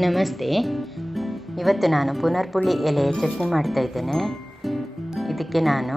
ನಮಸ್ತೆ. ಇವತ್ತು ನಾನು ಪುನರ್ಪುಳಿ ಎಲೆಯ ಚಟ್ನಿ ಮಾಡ್ತಾ ಇದ್ದೇನೆ. ಇದಕ್ಕೆ ನಾನು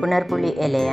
ಪುನರ್ಪುಳಿ ಎಲೆಯ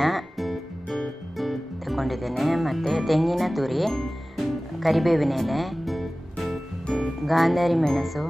ತಗೊಂಡಿದ್ದೇನೆ ಮತ್ತು ತೆಂಗಿನ ತುರಿ, ಕರಿಬೇವಿನ ಎಲೆ, ಗಾಂಧಾರಿ ಮೆಣಸು,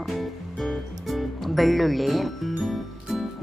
ಬೆಳ್ಳುಳ್ಳಿ,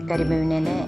ಕರಿಬೇವಿನ ಎಲೆ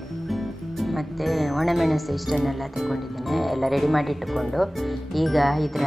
ಮತ್ತು ಒಣಮೆಣಸು ಇಷ್ಟನ್ನೆಲ್ಲ ತಗೊಂಡಿದ್ದೇನೆ. ಎಲ್ಲ ರೆಡಿ ಮಾಡಿಟ್ಟುಕೊಂಡು ಈಗ ಇದರ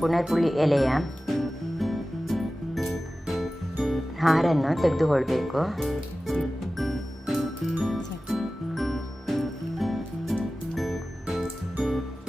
ಪುನರ್ಪುಳಿ ಎಲೆಯ ಹಾರನ್ನು ತೆಗೆದುಕೊಳ್ಬೇಕು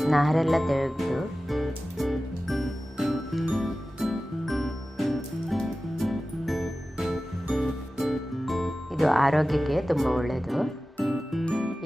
ನಾರೆಲ್ಲ ತೆಗೆದು. ಇದು ಆರೋಗ್ಯಕ್ಕೆ ತುಂಬ ಒಳ್ಳೆಯದು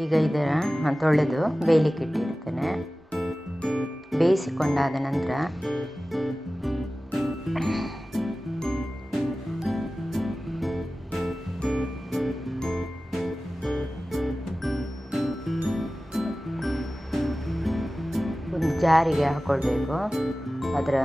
ಈಗ ಇದರ ತೊಳೆದು ಬೇಯಲಿಕ್ಕೆ ಇಟ್ಟಿರ್ತೇನೆ. ಬೇಯಿಸಿಕೊಂಡಾದ ನಂತರ ಒಂದು ಜಾರಿಗೆ ಹಾಕ್ಕೊಳ್ಬೇಕು ಅದರ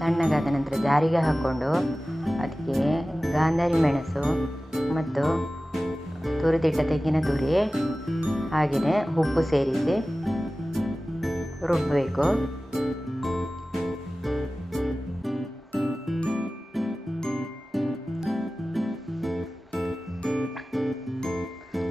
ತಣ್ಣಗಾದ ನಂತರ ಜಾರಿಗೆ ಹಾಕ್ಕೊಂಡು ಅದಕ್ಕೆ ಗಾಂಧಾರಿ ಮೆಣಸು ಮತ್ತು ತುರಿದಿಟ್ಟ ತೆಂಗಿನ ತುರಿ ಹಾಗೆಯೇ ಉಪ್ಪು ಸೇರಿಸಿ ರುಬ್ಬಬೇಕು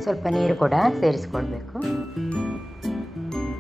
ಸ್ವಲ್ಪ ನೀರು ಕೂಡ ಸೇರಿಸ್ಕೊಳ್ಬೇಕು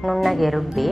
ನುಣ್ಣಗೆ ರುಬ್ಬಿ.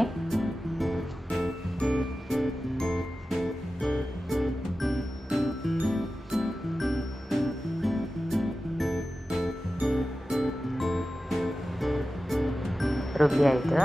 ರುಬ್ಬಿ ಆಯಿತು.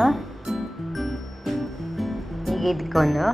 ಈಗ ಇದಕ್ಕೊಂದು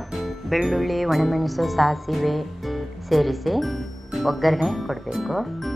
ಬೆಳ್ಳುಳ್ಳಿ, ಒಣಮೆಣಸು, ಸಾಸಿವೆ ಸೇರಿಸಿ ಒಗ್ಗರಣೆ ಕೊಡಬೇಕು.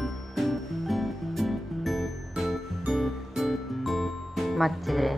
ಮಗ್ಚಿದ್ರೆ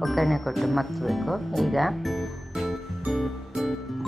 ಒಗ್ಗರಣೆ ಕೊಟ್ಟು ಮಚ್ಚಬೇಕು ಈಗ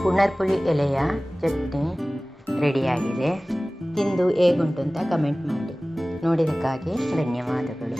ಪುನರ್ಪುಳಿ ಎಲೆಯ ಚಟ್ನಿ ರೆಡಿಯಾಗಿದೆ. ತಿಂದು ಹೇಗುಂಟು ಅಂತ ಕಮೆಂಟ್ ಮಾಡಿ. ನೋಡಿದ್ದಕ್ಕಾಗಿ ಧನ್ಯವಾದಗಳು.